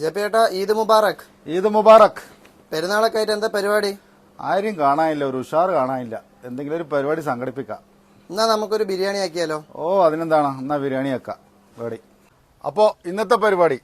ജപ്പേട്ടാ ഈദ് മുബാറക്. ഈദ് മുബാറക്. പെരുന്നാളൊക്കെ ആയിട്ട് എന്താ പരിപാടി? ആരും കാണാനില്ല ഒരു ഉഷാർ കാണാനില്ല. എന്തെങ്കിലും ഒരു പരിപാടി സംഘടിപ്പിക്കാം. എന്നാ നമുക്കൊരു ബിരിയാണി ആക്കിയാലോ? ഓ അതിനെന്താണ്? എന്നാ ബിരിയാണി ആക്കാം. പരിപാടി അപ്പോൾ ഇന്നത്തെ പരിപാടി.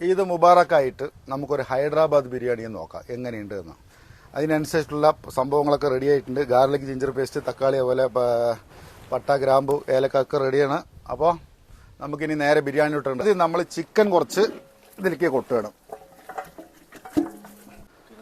ഈദ് മുബാറക്കായിട്ട് നമുക്കൊരു ഹൈദരാബാദ് ബിരിയാണി നോക്കാം. എങ്ങനെയുണ്ട് എന്ന്. അതിനനുസരിച്ചുള്ള സംഭവങ്ങളൊക്കെ റെഡി ആയിട്ടുണ്ട്. ഗാർലിക് ജിഞ്ചർ പേസ്റ്റ് തക്കാളി അതുപോലെ പട്ട ഗ്രാമ്പു ഏലക്കൊക്കെ റെഡിയാണ് അപ്പോൾ നമുക്കിനി നേരെ ബിരിയാണി ഇട്ടുണ്ട് നമ്മൾ ചിക്കൻ കുറച്ച് ഇതിലേക്ക് കൊട്ടുകയാണ്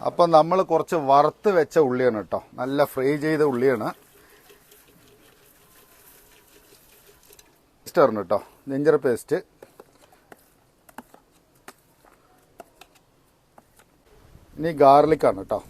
അപ്പം നമ്മൾ കുറച്ച് വറുത്ത് വെച്ച ഉള്ളിയാണ് കേട്ടോ നല്ല ഫ്രൈ ചെയ്ത ഉള്ളിയാണ്. പേസ്റ്റ് പറഞ്ഞു കേട്ടോ ജിഞ്ചർ പേസ്റ്റ് ഇനി ഗാർലിക്കാണ് കേട്ടോ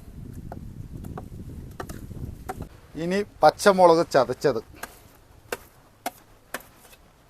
ഇനി പച്ചമുളക് ചതച്ചത്.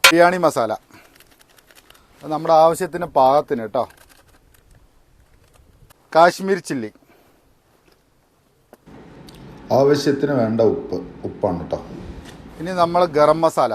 ബിരിയാണി മസാല. നമ്മുടെ ആവശ്യത്തിന് പാകത്തിന് കേട്ടോ കാശ്മീർ ചില്ലി. ആവശ്യത്തിന് വേണ്ട ഉപ്പ് ഉപ്പാണ് കേട്ടോ ഇനി നമ്മൾ ഗരം മസാല.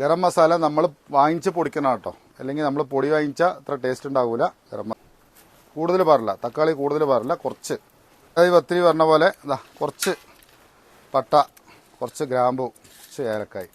ഗരം മസാല നമ്മൾ വാങ്ങിച്ച് പൊടിക്കണം കേട്ടോ അല്ലെങ്കിൽ നമ്മൾ പൊടി വാങ്ങിച്ചാൽ അത്ര ടേസ്റ്റ് ഉണ്ടാവില്ല ഗരം കൂടുതൽ പാടില്ല. തക്കാളി കൂടുതൽ പാടില്ല. കുറച്ച്. അതായത് പത്തിരി പറഞ്ഞ പോലെ ഇതാ കുറച്ച് പട്ട കുറച്ച് ഗ്രാമ്പു കുറച്ച് ഏലക്കായി.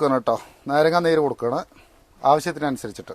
കൊടുക്കണം കേട്ടോ. നാരങ്ങ നീര് കൊടുക്കണം ആവശ്യത്തിനനുസരിച്ചിട്ട്.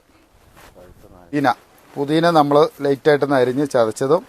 ഇന. പുതിന നമ്മൾ ലൈറ്റായിട്ടൊന്ന് അരിഞ്ഞ് ചതച്ചതും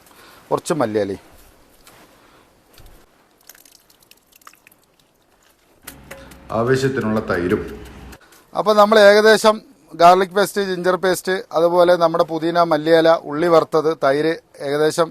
കുറച്ച് മല്ലിയലി ആവശ്യത്തിനുള്ള തൈരും. അപ്പോൾ നമ്മൾ ഏകദേശം ഗാർലിക് പേസ്റ്റ് ജിഞ്ചർ പേസ്റ്റ് അതുപോലെ നമ്മുടെ പുതിന മല്ലിയില ഉള്ളി വറുത്തത് തൈര് ഏകദേശം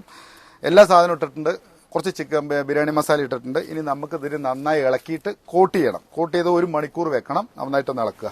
എല്ലാ സാധനവും ഇട്ടിട്ടുണ്ട്. കുറച്ച് ചിക്കൻ ബിരിയാണി മസാല ഇട്ടിട്ടുണ്ട്. ഇനി നമുക്ക് ഇതിന് നന്നായി ഇളക്കിയിട്ട് കോട്ട് ചെയ്യണം. കോട്ട് ചെയ്ത് ഒരു മണിക്കൂർ വെക്കണം. നന്നായിട്ടൊന്ന് ഇളക്കുക.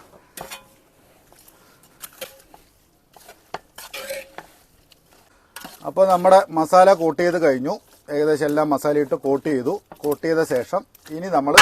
അപ്പോൾ നമ്മുടെ മസാല കോട്ട് ചെയ്ത് കഴിഞ്ഞു. ഏകദേശം എല്ലാം മസാല ഇട്ട് കോട്ട് ചെയ്തു. കോട്ട് ചെയ്ത ശേഷം ഇനി നമ്മൾ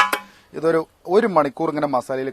ഇതൊരു ഒരു മണിക്കൂർ ഇങ്ങനെ മസാലയിൽ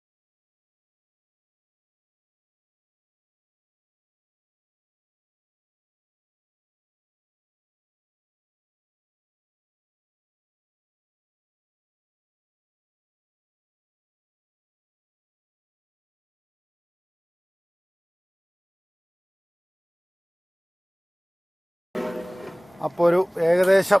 അപ്പോൾ ഒരു ഏകദേശം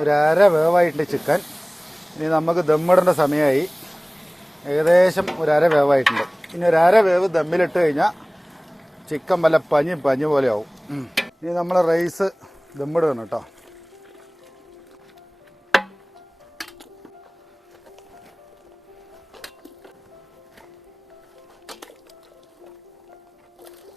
ഒരു അര വേവായിട്ട് ചിക്കൻ. ഇനി നമുക്ക് ദമ്മിടേണ്ട സമയമായി ഏകദേശം ഒരു അര വേവായിട്ടുണ്ട്. ഇനി ഒരു അര വേവ് ദമ്മിലിട്ട് കഴിഞ്ഞാൽ ചിക്കൻ വല്ല പഞ്ഞി പഞ്ഞി പോലെ ആവും ഇനി നമ്മൾ റൈസ് ദമ്മിടണം കേട്ടോ.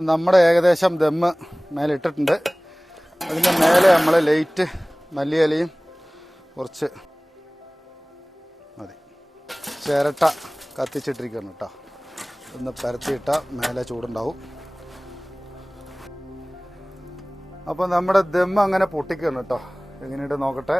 നമ്മുടെ ഏകദേശം ദമ്മ് മേലെ ഇട്ടിട്ടുണ്ട് അതിന്റെ മേലെ നമ്മൾ ലൈറ്റ് മല്ലിയലയും കുറച്ച് മതി. ചിരട്ട കത്തിച്ചിട്ടിരിക്കണം കേട്ടോ. ഒന്ന് പരത്തിയിട്ട മേലെ ചൂടുണ്ടാവും. അപ്പോൾ നമ്മുടെ ദമ്മ് അങ്ങനെ പൊട്ടിക്കണം കേട്ടോ. എങ്ങനെയുണ്ട് നോക്കട്ടെ.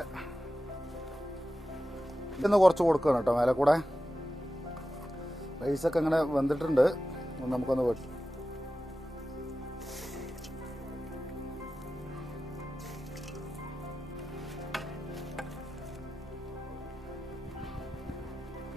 ഇന്ന് കുറച്ച് കൊടുക്കണം കേട്ടോ മേലെ കൂടെ. റൈസൊക്കെ അങ്ങനെ വെന്തിട്ടുണ്ട് നമുക്കൊന്ന് വെട്ടി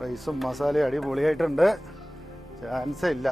റൈസും മസാലയും അടിപൊളിയായിട്ടുണ്ട്. ചാൻസേ ഇല്ല.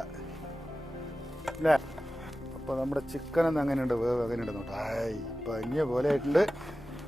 അല്ലേ? അപ്പോൾ നമ്മുടെ ചിക്കൻ എന്ന് അങ്ങനെയുണ്ട് വേവ് അങ്ങനെയുണ്ട് നോട്ട് ആയി പഞ്ഞ പോലെ ആയിട്ടുണ്ട്.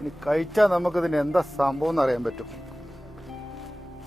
ഇനി കഴിച്ചാൽ നമുക്കിതിന് എന്താ സംഭവം എന്ന് അറിയാൻ പറ്റും.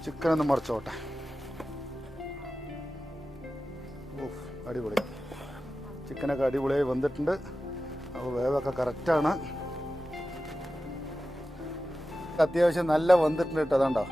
ചിക്കൻ ഒന്ന് മറിച്ചോട്ടെ. ഉഫ്, അടിപൊളി. ചിക്കനൊക്കെ അടിപൊളിയായി വന്നിട്ടുണ്ട്. അപ്പോൾ വേവൊക്കെ കറക്റ്റാണ് അത്യാവശ്യം നല്ല വന്നിട്ടുണ്ട് കേട്ടോ അതാണ്ടോ?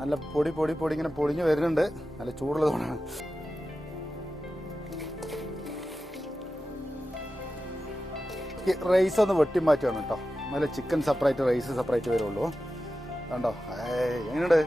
നല്ല പൊടി പൊടി പൊടി ഇങ്ങനെ പൊടിഞ്ഞ് വരുന്നുണ്ട്. നല്ല ചൂടുള്ളതുകൊണ്ടാണ്. റൈസ് ഒന്ന് വെട്ടി മാറ്റുകയാണ് കേട്ടോ നല്ല ചിക്കൻ സെപ്പറേറ്റ് റൈസ് സെപ്പറേറ്റ് വരുള്ളൂ. കണ്ടോ? എങ്ങനെയുണ്ട്?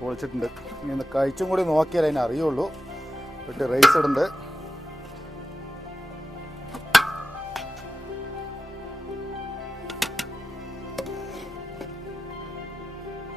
പൊളിച്ചിട്ടുണ്ട്. ഇനി കഴിച്ചും കൂടി നോക്കിയാൽ അതിനെ അറിയുള്ളൂ. വെട്ടി റൈസ് ഇടുന്നുണ്ട്.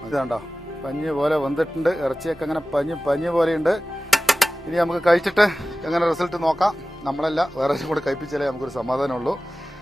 ഇതാണ്ടോ പഞ്ഞ് പോലെ വന്നിട്ടുണ്ട്. ഇറച്ചിയൊക്കെ അങ്ങനെ പഞ്ഞ് പഞ്ഞ് പോലെയുണ്ട്. ഇനി നമുക്ക് കഴിച്ചിട്ട് എങ്ങനെ റിസൾട്ട് നോക്കാം. നമ്മളല്ല വേറെ കൂടെ കഴിപ്പിച്ചാലേ നമുക്കൊരു സമാധാനമുള്ളൂ.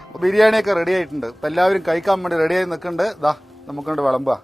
അപ്പോൾ ബിരിയാണിയൊക്കെ റെഡി ആയിട്ടുണ്ട്. അപ്പം എല്ലാവരും കഴിക്കാൻ വേണ്ടി റെഡിയായി നിൽക്കുന്നുണ്ട്. ദാ നമുക്കൊണ്ട് വിളമ്പാ.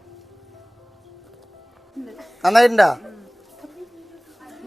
നന്നായിട്ടുണ്ടാ?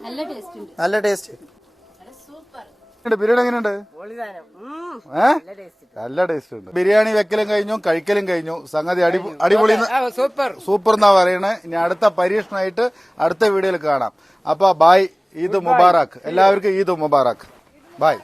നല്ല ടേസ്റ്റ് ഉണ്ട് നല്ല ടേസ്റ്റ് എങ്ങനെയുണ്ട്? ബിരിയാണി എങ്ങനെയുണ്ട്? ഏ? നല്ല ടേസ്റ്റ് ഉണ്ട്. ബിരിയാണി വെക്കലും കഴിഞ്ഞു കഴിക്കലും കഴിഞ്ഞു. സംഗതി അടി അടിപൊളി സൂപ്പർ. സൂപ്പർ എന്നാ പറയണേ. ഇനി അടുത്ത പരീക്ഷണമായിട്ട് അടുത്ത വീഡിയോയിൽ കാണാം. അപ്പൊ ബായ് ഈദ് മുബാറാക്ക് എല്ലാവർക്കും ഈദ് മുബാറാക്ക് ബായ്